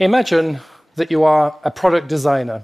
Imagine that you are a product designer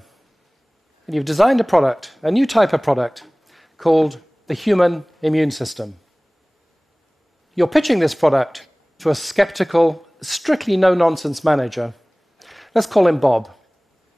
and you've designed a product, a new type of product called the human immune system. You're pitching this product to a skeptical, strictly no nonsense manager. Let's call him Bob.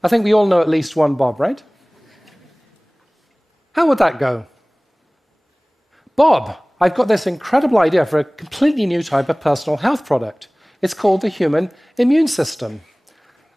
I think we all know at least one Bob, right? How would that go? Bob, I've got this incredible idea for a completely new type of personal health product. It's called the human immune system.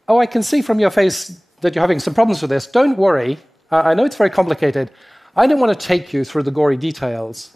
Oh, I can see from your face that you're having some problems with this. Don't worry. I know it's very complicated. I don't want to take you through the gory details.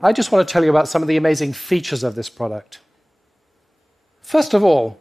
I just want to tell you about some of the amazing features of this product. First of all,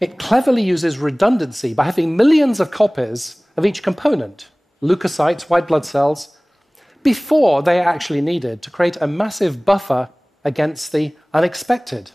it cleverly uses redundancy by having millions of copies of each component leukocytes, white blood cells before they are actually needed to create a massive buffer against the unexpected.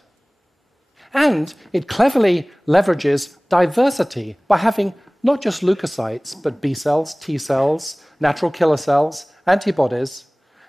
And it cleverly leverages diversity by having not just leukocytes, but B cells, T cells, natural killer cells, antibodies.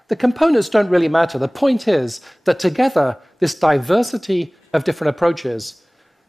The components don't really matter. The point is that together, this diversity of different approaches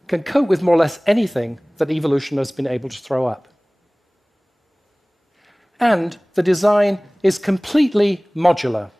can cope with more or less anything that evolution has been able to throw up. And the design is completely modular.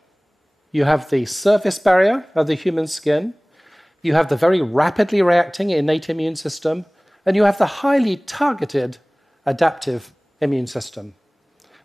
You have the surface barrier of the human skin, you have the very rapidly reacting innate immune system, and you have the highly targeted adaptive immune system.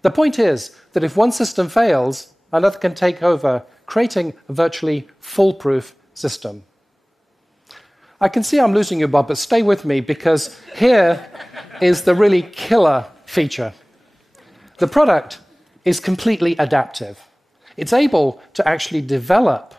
The point is that if one system fails, another can take over, creating a virtually foolproof system. I can see I'm losing you, Bob, but stay with me because here is the really killer feature. The product is completely adaptive. It's able to actually develop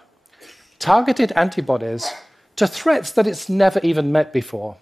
targeted antibodies to threats that it's never even met before.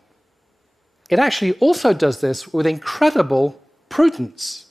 It actually also does this with incredible prudence,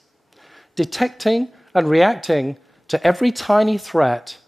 detecting and reacting to every tiny threat,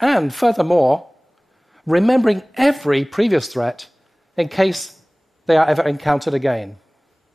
and furthermore, remembering every previous threat in case they are ever encountered again.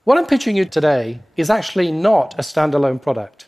What I'm pitching you today is actually not a standalone product.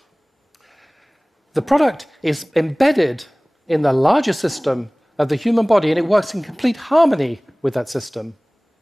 The product is embedded in the larger system of the human body, and it works in complete harmony with that system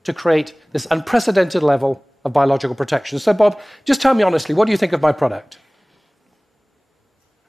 to create this unprecedented level of biological protection. So, Bob, just tell me honestly, what do you think of my product?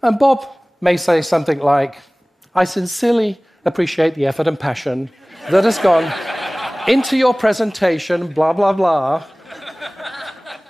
And Bob may say something like, I sincerely appreciate the effort and passion that has gone into your presentation, blah, blah, blah.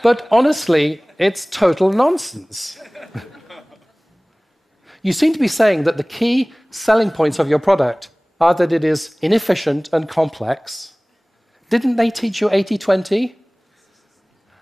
But honestly, it's total nonsense. you seem to be saying that the key selling points of your product are that it is inefficient and complex. Didn't they teach you 80 20?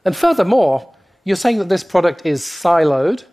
And furthermore, you're saying that this product is siloed,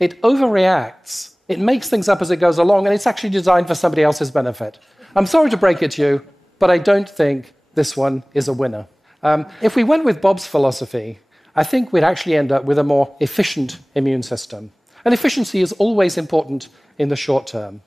it overreacts, it makes things up as it goes along, and it's actually designed for somebody else's benefit. I'm sorry to break it to you, but I don't think this one is a winner. Um, if we went with Bob's philosophy, I think we'd actually end up with a more efficient immune system. And efficiency is always important in the short term.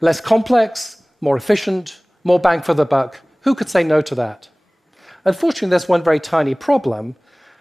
Less complex, more efficient, more bang for the buck. Who could say no to that? Unfortunately, there's one very tiny problem,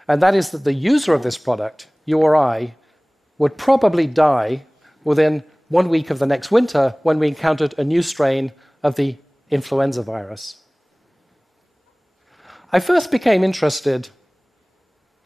and that is that the user of this product, you or I, would probably die within one week of the next winter when we encountered a new strain of the influenza virus. I first became interested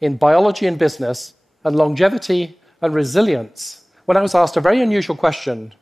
in biology and business and longevity and resilience when I was asked a very unusual question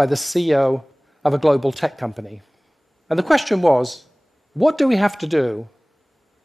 by the CEO of a global tech company. And the question was what do we have to do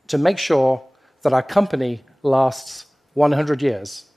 to make sure that our company lasts 100 years?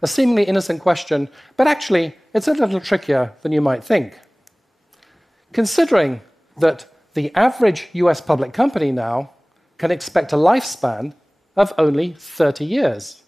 A seemingly innocent question, but actually, it's a little trickier than you might think. Considering that the average US public company now can expect a lifespan of only 30 years.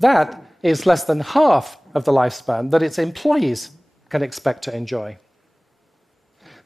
That is less than half of the lifespan that its employees can expect to enjoy.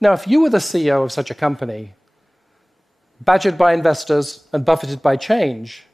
Now, if you were the CEO of such a company, badgered by investors and buffeted by change,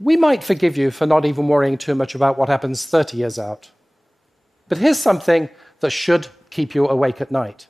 we might forgive you for not even worrying too much about what happens 30 years out. But here's something that should keep you awake at night.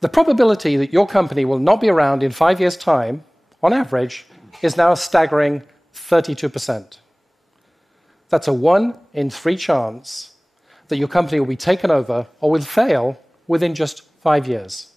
The probability that your company will not be around in five years' time, on average, is now a staggering 32%. That's a one in three chance that your company will be taken over or will fail within just five years.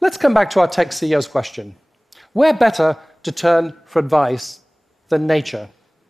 Let's come back to our tech CEO's question. Where better to turn for advice than nature,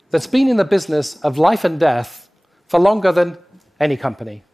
that's been in the business of life and death for longer than any company?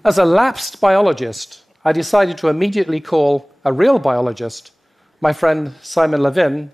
As a lapsed biologist, I decided to immediately call a real biologist, my friend Simon Levin,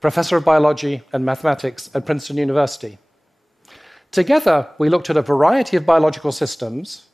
professor of biology and mathematics at Princeton University. Together, we looked at a variety of biological systems,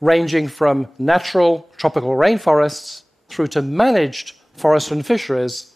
ranging from natural tropical rainforests through to managed forests and fisheries.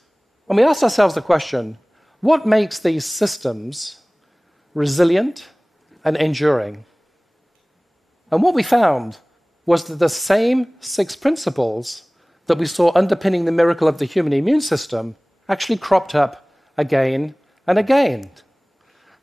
And we asked ourselves the question what makes these systems resilient and enduring? And what we found was that the same six principles that we saw underpinning the miracle of the human immune system actually cropped up again and again,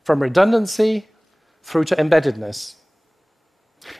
from redundancy through to embeddedness.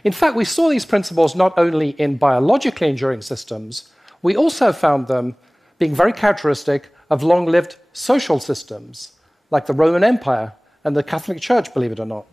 In fact, we saw these principles not only in biologically enduring systems, we also found them being very characteristic of long lived social systems, like the Roman Empire and the Catholic Church, believe it or not.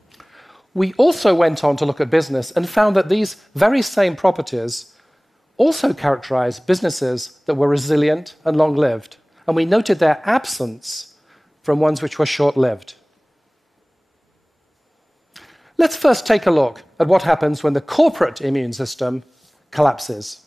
We also went on to look at business and found that these very same properties also characterize businesses that were resilient and long lived, and we noted their absence from ones which were short lived. Let's first take a look at what happens when the corporate immune system collapses.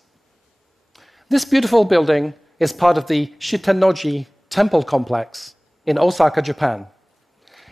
This beautiful building is part of the Shitennoji temple complex in Osaka, Japan.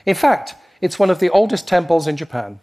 In fact, it's one of the oldest temples in Japan.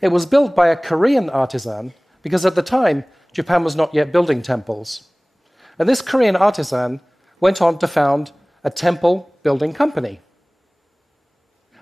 It was built by a Korean artisan because at the time, Japan was not yet building temples. And this Korean artisan went on to found a temple building company.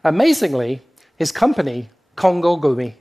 Amazingly, his company, Kongo Gumi,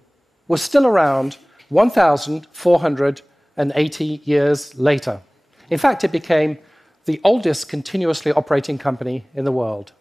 was still around 1,480 years later. In fact, it became the oldest continuously operating company in the world.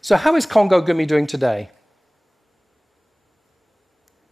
So, how is Kongo Gumi doing today?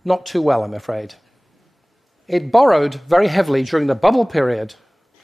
Not too well, I'm afraid. It borrowed very heavily during the bubble period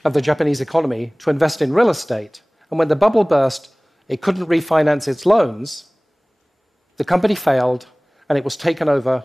of the Japanese economy to invest in real estate. And when the bubble burst, it couldn't refinance its loans. The company failed, and it was taken over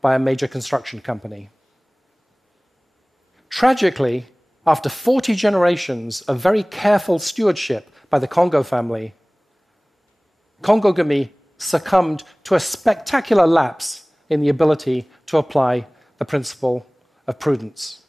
by a major construction company. Tragically, after 40 generations of very careful stewardship by the Kongo family, Kongo Gumi succumbed to a spectacular lapse in the ability to apply the principle of prudence.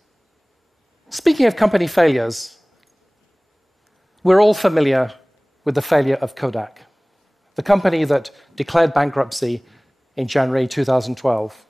Speaking of company failures, we're all familiar with the failure of Kodak, the company that declared bankruptcy in January 2012.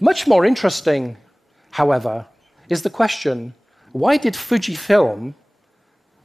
Much more interesting, however, is the question why did Fujifilm,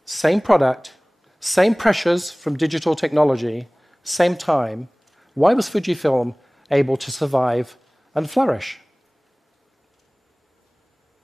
same product, same pressures from digital technology, same time, why was Fujifilm able to survive and flourish?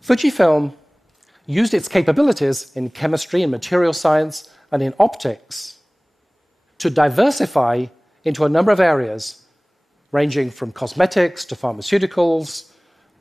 Fujifilm used its capabilities in chemistry and material science and in optics to diversify into a number of areas, ranging from cosmetics to pharmaceuticals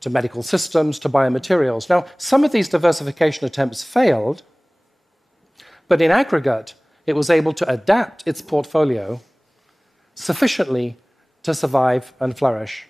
to medical systems to biomaterials. Now, some of these diversification attempts failed, but in aggregate, it was able to adapt its portfolio sufficiently to survive and flourish.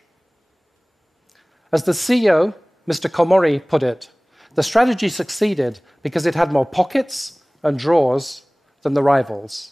As the CEO, Mr. Komori, put it, the strategy succeeded because it had more pockets and drawers than the rivals.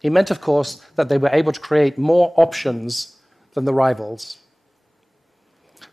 He meant, of course, that they were able to create more options than the rivals.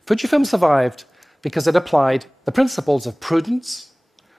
Fujifilm survived because it applied the principles of prudence,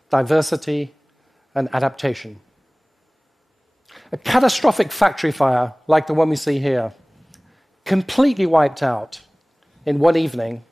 diversity, and adaptation. A catastrophic factory fire, like the one we see here, completely wiped out in one evening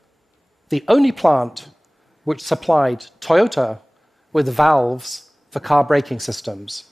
the only plant which supplied Toyota with valves for car braking systems.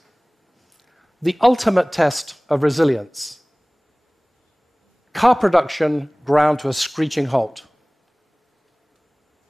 The ultimate test of resilience. Car production ground to a screeching halt.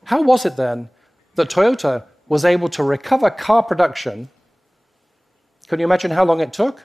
How was it then that Toyota was able to recover car production can you imagine how long it took?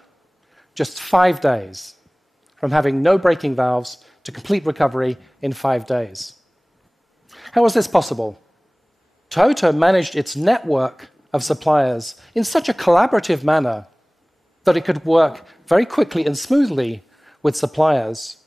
Just five days from having no braking valves to complete recovery in five days. How was this possible? Toyota managed its network of suppliers in such a collaborative manner that it could work very quickly and smoothly with suppliers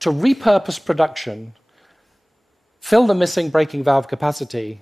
to repurpose production fill the missing braking valve capacity,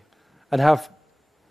and have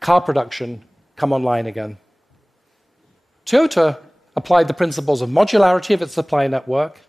car production come online again. Toyota applied the principles of modularity of its supply network,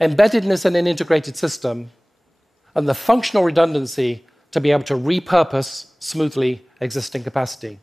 embeddedness in an integrated system, and the functional redundancy to be able to repurpose smoothly existing capacity.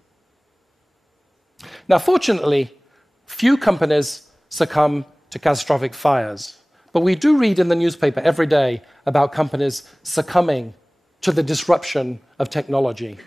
Now, fortunately, few companies succumb to catastrophic fires, but we do read in the newspaper every day about companies succumbing to the disruption of technology.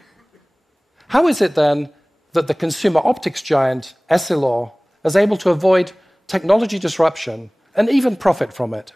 How is it then that the consumer optics giant Essilor is able to avoid technology disruption and even profit from it?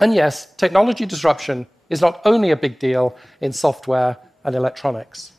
And yes, technology disruption is not only a big deal in software and electronics.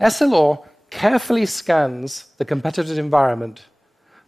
Essilor carefully scans the competitive environment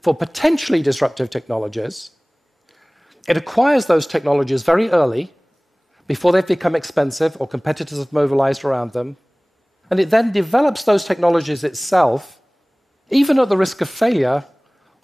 for potentially disruptive technologies. It acquires those technologies very early, before they've become expensive or competitors have mobilized around them. And it then develops those technologies itself, even at the risk of failure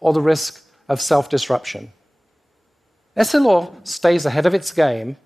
or the risk of self disruption. Essilor stays ahead of its game,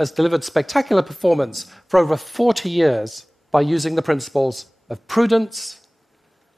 has delivered spectacular performance for over 40 years by using the principles of prudence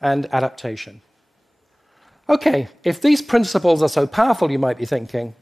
and adaptation. Okay, if these principles are so powerful, you might be thinking,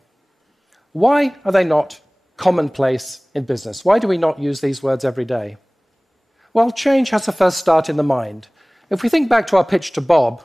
why are they not commonplace in business? Why do we not use these words every day? Well, change has to first start in the mind. If we think back to our pitch to Bob,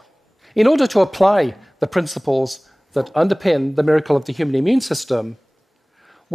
in order to apply the principles that underpin the miracle of the human immune system,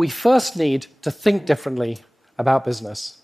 we first need to think differently about business.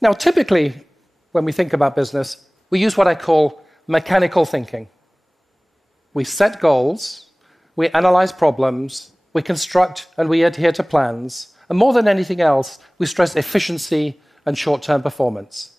Now, typically, when we think about business, we use what I call mechanical thinking. We set goals, we analyze problems, we construct and we adhere to plans, and more than anything else, we stress efficiency and short term performance.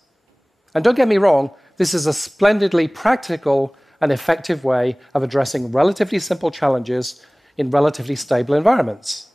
And don't get me wrong, this is a splendidly practical and effective way of addressing relatively simple challenges in relatively stable environments.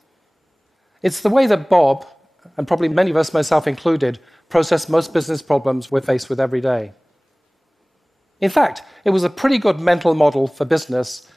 It's the way that Bob, and probably many of us, myself included, process most business problems we're faced with every day. In fact, it was a pretty good mental model for business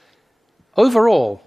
overall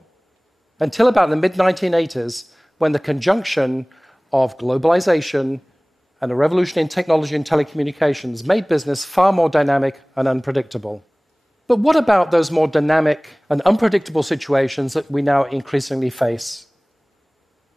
until about the mid 1980s when the conjunction of globalization and a revolution in technology and telecommunications made business far more dynamic and unpredictable. But what about those more dynamic and unpredictable situations that we now increasingly face?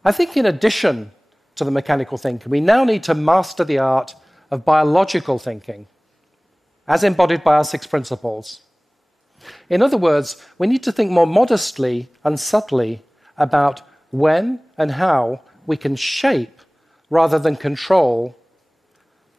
I think, in addition to the mechanical thinking, we now need to master the art of biological thinking as embodied by our six principles. In other words, we need to think more modestly and subtly about when and how we can shape rather than control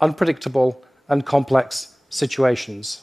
unpredictable and complex situations.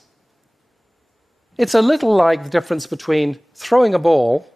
It's a little like the difference between throwing a ball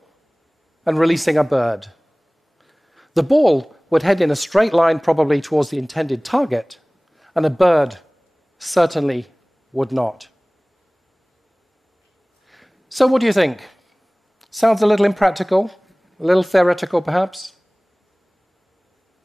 and releasing a bird. The ball would head in a straight line, probably towards the intended target, and a bird certainly would not. So, what do you think? Sounds a little impractical, a little theoretical perhaps?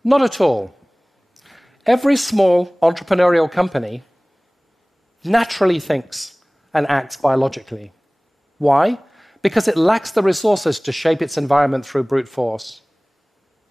Not at all. Every small entrepreneurial company naturally thinks and acts biologically. Why? Because it lacks the resources to shape its environment through brute force.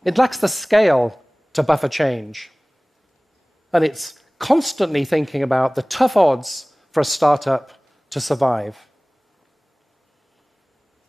It lacks the scale to buffer change. And it's constantly thinking about the tough odds for a startup to survive.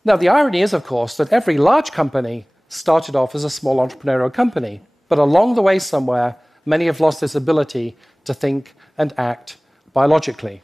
Now, the irony is, of course, that every large company started off as a small entrepreneurial company, but along the way somewhere, many have lost this ability to think and act biologically.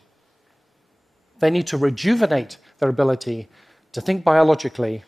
They need to rejuvenate their ability to think biologically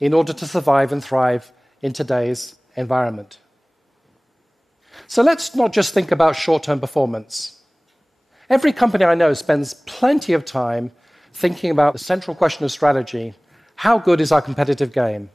in order to survive and thrive in today's environment. So let's not just think about short term performance. Every company I know spends plenty of time thinking about the central question of strategy how good is our competitive game?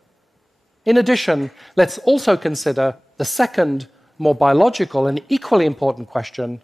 In addition, let's also consider the second, more biological and equally important question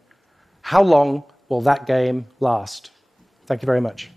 how long will that game last? Thank you very much.